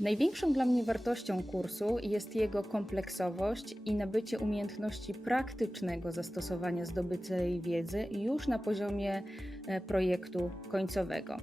Największą dla mnie wartością kursu jest jego kompleksowość i nabycie umiejętności praktycznego zastosowania zdobytej wiedzy już na poziomie e, projektu końcowego.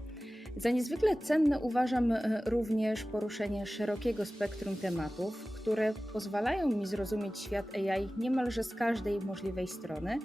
Za niezwykle cenne uważam e, również poruszenie szerokiego spektrum tematów, które pozwalają mi zrozumieć świat AI niemalże z każdej możliwej strony,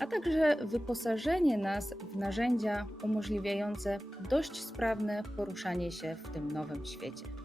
a także wyposażenie nas w narzędzia umożliwiające dość sprawne poruszanie się w tym nowym świecie.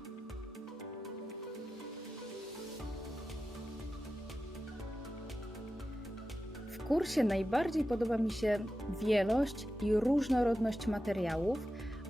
Kursie najbardziej podoba mi się wielość i różnorodność materiałów,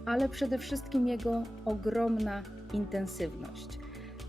ale przede wszystkim jego ogromna intensywność.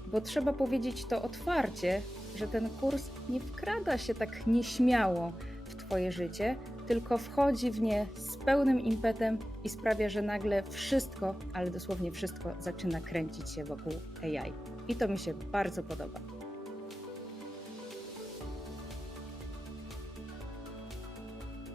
Bo trzeba powiedzieć to otwarcie, że ten kurs nie wkrada się tak nieśmiało w Twoje życie, tylko wchodzi w nie z pełnym impetem i sprawia, że nagle wszystko, ale dosłownie wszystko, zaczyna kręcić się wokół AI. I to mi się bardzo podoba.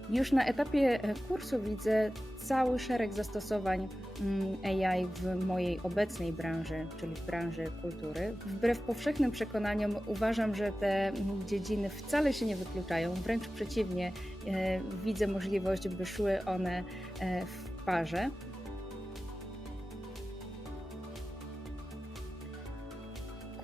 Już na etapie e, kursu widzę cały szereg zastosowań mm, AI w mojej obecnej branży, czyli w branży kultury. Wbrew powszechnym przekonaniom uważam, że te mm, dziedziny wcale się nie wykluczają, wręcz przeciwnie, e, widzę możliwość, by szły one e, w parze.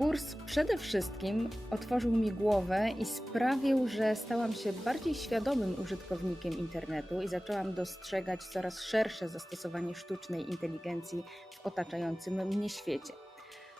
Kurs przede wszystkim otworzył mi głowę i sprawił, że stałam się bardziej świadomym użytkownikiem internetu i zaczęłam dostrzegać coraz szersze zastosowanie sztucznej inteligencji w otaczającym mnie świecie.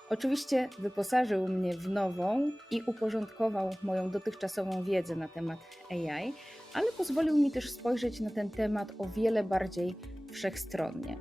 Oczywiście wyposażył mnie w nową i uporządkował moją dotychczasową wiedzę na temat AI, ale pozwolił mi też spojrzeć na ten temat o wiele bardziej wszechstronnie.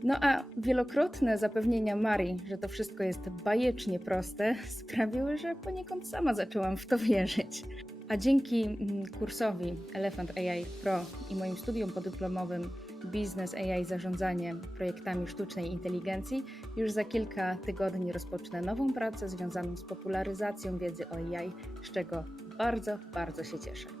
No a wielokrotne zapewnienia Marii, że to wszystko jest bajecznie proste, sprawiły, że poniekąd sama zaczęłam w to wierzyć. A dzięki mm, kursowi Elephant AI Pro i moim studium podyplomowym Business AI Zarządzanie projektami sztucznej inteligencji, już za kilka tygodni rozpocznę nową pracę związaną z popularyzacją wiedzy o AI, z czego bardzo, bardzo się cieszę.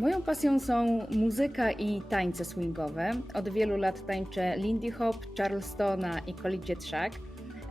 Moją pasją są muzyka i tańce swingowe. Od wielu lat tańczę Lindy Hop, Charlestona i Collegiate Shack.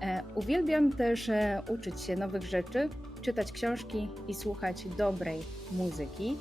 E, uwielbiam też e, uczyć się nowych rzeczy, czytać książki i słuchać dobrej muzyki.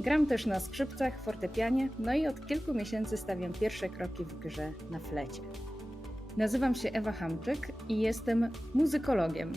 Gram też na skrzypcach, fortepianie, no i od kilku miesięcy stawiam pierwsze kroki w grze na flecie. Nazywam się Ewa Hamczyk i jestem muzykologiem.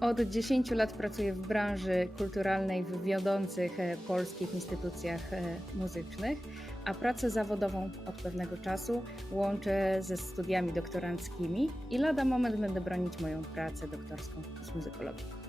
Od 10 lat pracuję w branży kulturalnej w wiodących e, polskich instytucjach e, muzycznych, a pracę zawodową od pewnego czasu łączę ze studiami doktoranckimi i lada moment będę bronić moją pracę doktorską z muzykologii.